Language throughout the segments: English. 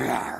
Rawr.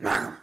Nah.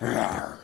Rawr.